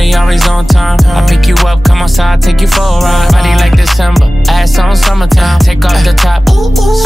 on time. I pick you up, come outside, take you for a ride. Body like December, ass on summertime. Take off the top,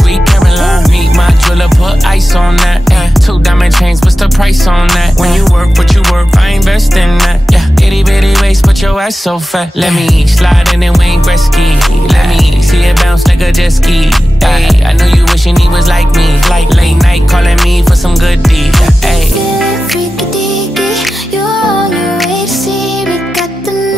sweet Caroline. Meet my jeweler, put ice on that. Two diamond chains, what's the price on that? When you work, what you work, I invest in that. Yeah, itty bitty waist, but your ass so fat. Let me slide in and Wayne Gretzky. Let me